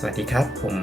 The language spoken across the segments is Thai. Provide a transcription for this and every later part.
สวัสดีครับ ผม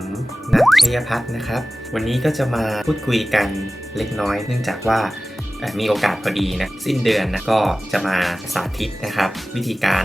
นัทชัยพัฒน์นะครับ วันนี้ก็จะมาพูดคุยกันเล็กน้อย เนื่องจากว่ามีโอกาสพอดีนะ สิ้นเดือนนะก็จะมาสาธิตนะครับ วิธีการ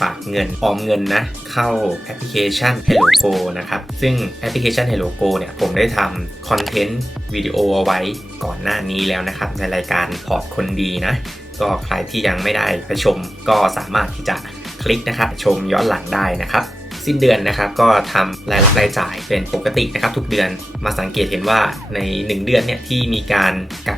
ฝากเงินออมเงินนะ เข้าแอปพลิเคชัน Hello Go นะครับ ซึ่งแอปพลิเคชัน Hello Go เนี่ย ผมได้ทำคอนเทนต์วิดีโอเอาไว้ก่อนหน้านี้แล้วนะครับ ในรายการพอร์ตคนดีนะ ก็ใครที่ยังไม่ได้ไปชมก็สามารถที่จะคลิกนะครับ ชมย้อนหลังได้นะครับ สิ้นเดือนนะครับ ก็ทำรายรับรายจ่ายเป็นปกตินะครับ ทุกเดือนมาสังเกตเห็นว่าใน 1 เดือนเนี่ยที่มีการกั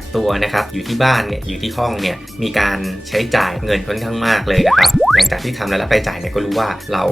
กตัวนะครับ อยู่ที่บ้านเนี่ยอยู่ที่ห้องเนี่ยมีการใช้จ่ายเงินค่อนข้างมากเลยนะครับหลังจากที่ทำรายรับรายจ่ายเนี่ยก็รู้ว่าเรา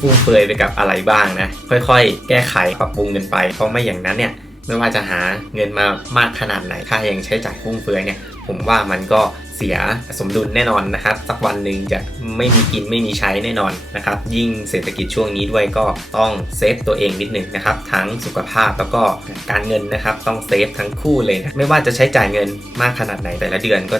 ฟุ่มเฟือยไปกับอะไรบ้างนะค่อยๆ แก้ไขปรับปรุงกันไปเพราะไม่อย่างนั้นเนี่ยไม่ว่าจะหาเงินมามากขนาดไหนถ้ายังใช้จ่ายฟุ่มเฟือยเนี่ยผมว่ามันก็ เสียสมดุลแน่นอนนะครับ สักวันหนึ่งจะไม่มีกินไม่มีใช้แน่นอนนะครับ ยิ่งเศรษฐกิจช่วงนี้ด้วยก็ต้องเซฟตัวเองนิดหนึ่งนะครับ ทั้งสุขภาพแล้วก็การเงินนะครับ ต้องเซฟทั้งคู่เลยนะไม่ว่าจะใช้จ่ายเงินมากขนาดไหนแต่ละเดือนก็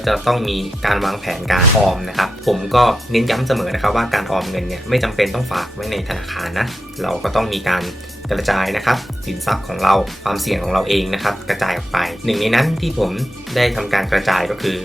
จะต้องมีการวางแผนการออมนะครับ ผมก็เน้นย้ำเสมอนะครับว่าการออมเงินเนี่ยไม่จำเป็นต้องฝากไว้ในธนาคารนะเราก็ต้องมีการกระจายนะครับสินทรัพย์ของเราความเสี่ยงของเราเองนะครับ กระจายออกไป หนึ่งในนั้นที่ผมได้ทำการกระจายก็คือ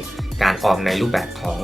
การออมในรูปแบบของ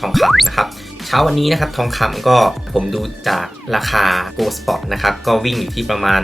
ทองคำนะครับ เช้าวันนี้นะครับทองคำก็ผมดูจากราคา Go Spot นะครับ ก็วิ่งอยู่ที่ประมาณ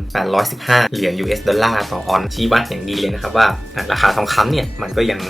1,815 เหรียญ US ดอลลาร์ต่อออนชี้วัดอย่างดีเลยนะครับว่าราคาทองคำเนี่ยมันก็ยัง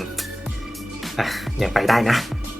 ยังไปได้นะ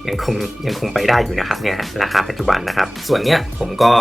ยังคงยังคงไปได้อยู่นะครับเนี่ยราคาปัจจุบันนะครับ ส่วนเนี้ยผมก็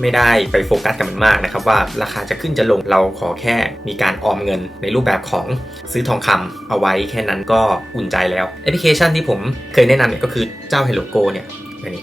ไม่ได้ไปโฟกัสกับมันมากนะครับ ว่าราคาจะขึ้นจะลงเราขอแค่มีการออมเงินในรูปแบบของซื้อทองคำเอาไว้แค่นั้นก็อุ่นใจแล้วแอปพลิเคชันที่ผมเคยแนะนำเนี่ยก็คือเจ้า Hello Go เนี่ยอันนี้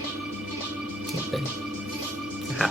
นะครับ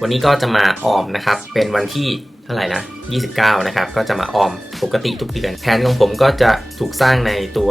วันนี้ก็จะมาออมนะครับเป็นวันที่เท่าไหร่นะ 29 นะครับ ก็จะมาออมปกติทุกเดือนแผนของผมก็จะถูกสร้างในตัว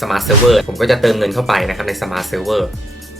Smart Server ผมก็จะเติมเงินเข้าไปนะครับใน Smart Server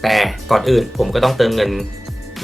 แต่ก่อนอื่นผมก็ต้องเติมเงิน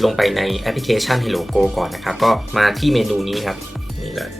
ลงไปในแอปพลิเคชัน Hello Go ก่อนนะครับ ก็มาที่เมนูนี้ครับนี่เลย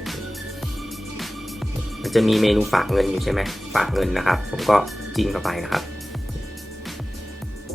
มันจะมีเมนูฝากเงินอยู่ใช่ไหมฝากเงินนะครับ ผมก็จิ้มเข้าไปนะครับ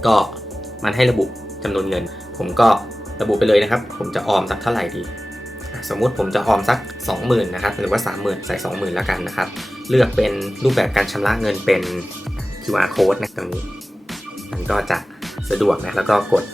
ก็มันให้ระบุจำนวนเงิน ผมก็ระบุไปเลยนะครับ ผมจะออมสักเท่าไหร่ดี สมมุติผมจะออมสัก 20,000นะครับหรือว่า 30,000 ใส่ 20,000 แล้วกันนะครับ เลือกเป็นรูปแบบการชำระเงินเป็น QR code นะตรงนี้ มันก็จะสะดวกนะแล้วก็กด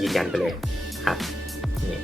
ยืนยันไปเลยครับนี่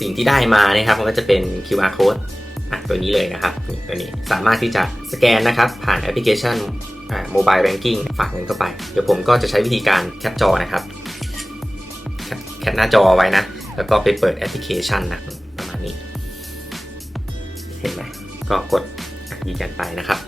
สิ่งที่ได้มานะครับมันก็จะเป็น QR code ตัวนี้เลยนะครับนี่ตัวนี้สามารถที่จะสแกนนะครับ ผ่านแอปพลิเคชันโมบายแบงกิ้งฝากเงินเข้าไป เดี๋ยวผมก็จะใช้วิธีการแคปจอนะครับ แคปหน้าจอไว้นะ แล้วก็ไปเปิดแอปพลิเคชันนะ ก็กดอะยืนยันไปนะครับ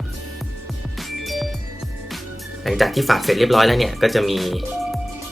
หลังจากที่ฝากเสร็จเรียบร้อยแล้วเนี่ยก็จะมี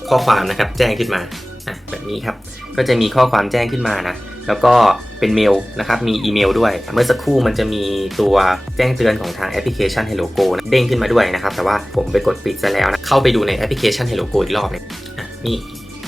ข้อความนะครับแจ้งขึ้นมาอะแบบนี้ครับ ก็จะมีข้อความแจ้งขึ้นมานะแล้วก็เป็นเมลนะครับ มีอีเมลด้วย เมื่อสักครู่มันจะมีตัวแจ้งเตือนของทางแอปพลิเคชัน Hello Go เด้งขึ้นมาด้วยนะครับ แต่ว่าผมไปกดปิดซะแล้วนะ เข้าไปดูในแอปพลิเคชัน Hello Go อีกรอบหนึงอะนี่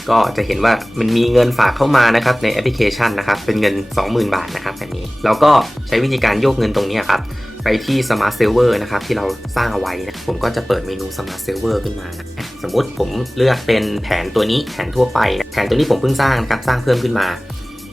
ก็จะเห็นว่ามันมีเงินฝากเข้ามานะครับในแอปพลิเคชันนะครับเป็นเงิน 20,000 บาทนะครับแบบนี้เราก็ใช้วิธีการโยกเงินตรงนี้ครับไปที่ Smart Server นะครับที่เราสร้างเอาไว้นะผมก็จะเปิดเมนู Smart Server ขึ้นมานะสมมติผมเลือกเป็นแผนตัวนี้แผนทั่วไปนะแผนตัวนี้ผมเพิ่งสร้างนะครับสร้างเพิ่มขึ้นมา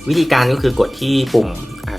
วิธีการก็คือกดที่ปุ่ม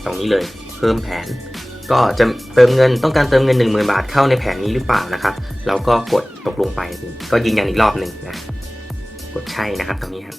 ตรงนี้เลยเพิ่มแผน ก็จะเติมเงินต้องการเติมเงิน 10,000 บาทเข้าในแผนนี้หรือเปล่านะครับเราก็กดตกลงไปก็ยืนยันอีกรอบหนึ่งนะ กดใช่นะครับ ตรงนี้ครับ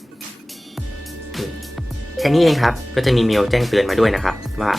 แค่นี้เองครับ ก็จะมีเมลแจ้งเตือนมาด้วยนะครับ ว่า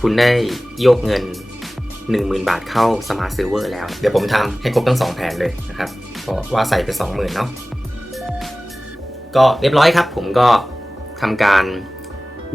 คุณได้โยกเงิน 10,000 บาทเข้า Smart Server แล้ว เดี๋ยวผมทำให้ครบทั้ง 2 แผนเลยนะครับเพราะว่าใส่ไป 20,000เนาะก็เรียบร้อยครับ ผมก็ทำการ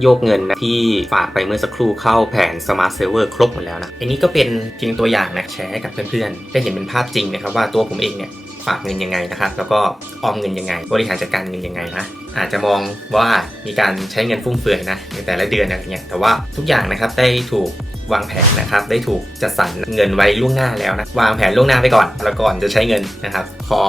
โยกเงินนะที่ฝากไปเมื่อสักครู่เข้าแผน Smart Server ครบหมดแล้วนะ อันนี้ก็เป็นเพียงตัวอย่างนะแชร์ให้กับเพื่อนๆ ได้เห็นเป็นภาพจริงนะครับว่าตัวผมเองเนี่ย ฝากเงินยังไงนะครับ แล้วก็ออมเงินยังไง บริหารจัดการเงินยังไงนะอาจจะมองว่ามีการใช้เงินฟุ่มเฟือยนะในแต่ละเดือนอะไรเงี้ยแต่ว่าทุกอย่างนะครับได้ถูก วางแผนนะครับได้ถูกจัดสรรเงินไว้ล่วงหน้าแล้วนะวางแผนล่วงหน้าไปก่อน แล้วก่อนจะใช้เงินนะครับ ขอ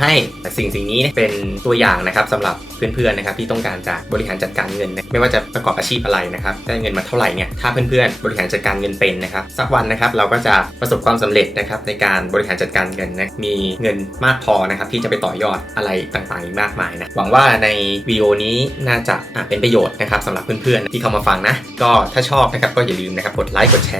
ให้สิ่งสิ่งนี้เป็นตัวอย่างนะครับสำหรับเพื่อนๆนะครับที่ต้องการจะบริหารจัดการเงิน ไม่ว่าจะประกอบอาชีพอะไรนะครับได้เงินมาเท่าไหร่เนี่ยถ้าเพื่อนๆบริหารจัดการเงินเป็นนะครับสักวันนะครับเราก็จะประสบความสำเร็จนะครับในการบริหารจัดการเงินนะมีเงินมากพอนะครับที่จะไปต่อยอดอะไรต่างๆอีกมากมายนะหวังว่าในวิดีโอนี้น่าจะะเป็นประโยชน์นะครับสำหรับเพื่อนๆที่เข้ามาฟังนะก็ถ้าชอบนะครับก็อย่าลืมนะครับกดไลค์กดแชร์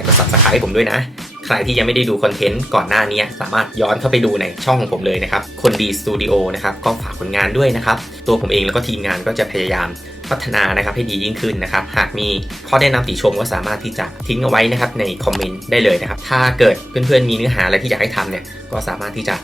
กด subscribe ผมด้วยนะ ใครที่ยังไม่ได้ดูคอนเทนต์ก่อนหน้านี้ สามารถย้อนเข้าไปดูในช่องของผมเลยนะครับ คนดีสตูดิโอนะครับก็ฝากผลงานด้วยนะครับ ตัวผมเองแล้วก็ทีมงานก็จะพยายามพัฒนานะครับให้ดียิ่งขึ้นนะครับ หากมีข้อแนะนำติชมก็สามารถที่จะทิ้งเอาไว้นะครับในคอมเมนต์ได้เลยนะครับ ถ้าเกิดเพื่อนๆมีเนื้อหาอะไรที่อยากให้ทำเนี่ยก็สามารถที่จะ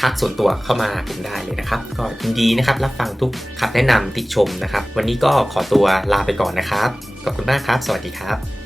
ทักส่วนตัวเข้ามาผมได้เลยนะครับ ก็ยินดีนะครับรับฟังทุกคำแนะนำติชมนะครับ วันนี้ก็ขอตัวลาไปก่อนนะครับ ขอบคุณมากครับ สวัสดีครับ